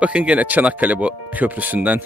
Bakın gene Çanakkale köprüsünden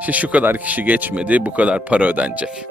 işte şu kadar kişi geçmedi, bu kadar para ödenecek.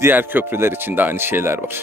Diğer köprüler için de aynı şeyler var.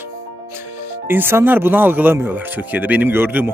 İnsanlar bunu algılamıyorlar Türkiye'de. Benim gördüğüm o.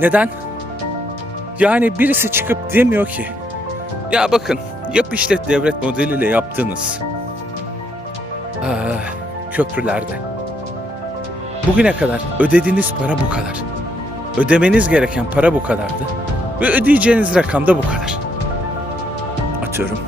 Neden? Yani birisi çıkıp demiyor ki ya bakın yap işlet devlet modeliyle yaptığınız eee, köprülerde bugüne kadar ödediğiniz para bu kadar. Ödemeniz gereken para bu kadardı. Ve ödeyeceğiniz rakam da bu kadar. Atıyorum.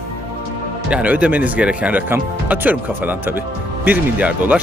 Yani ödemeniz gereken rakam, atıyorum kafadan tabii. 1 milyar dolar.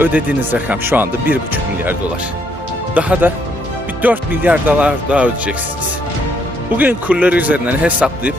Ödediğiniz rakam şu anda 1,5 milyar dolar. Daha da bir 4 milyar dolar daha ödeyeceksiniz. Bugün kurları üzerinden hesaplayıp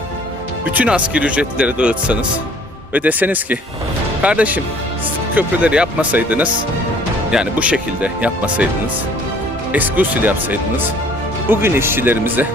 bütün asgari ücretleri dağıtsanız ve deseniz ki kardeşim köprüleri yapmasaydınız yani bu şekilde yapmasaydınız eski usul yapsaydınız bugün işçilerimize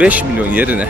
5 milyon yerine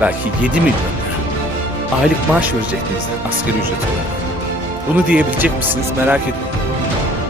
belki 7 milyon aylık maaş verecektiniz asgari ücret olarak. Bunu diyebilecek misiniz merak ediyorum.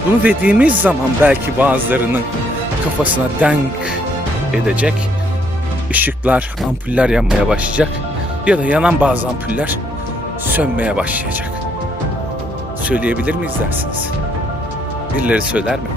Bunu dediğimiz zaman belki bazılarının kafasına denk edecek. ışıklar, ampuller yanmaya başlayacak. Ya da yanan bazı ampuller sönmeye başlayacak. Söyleyebilir miyiz dersiniz? Birileri söyler mi?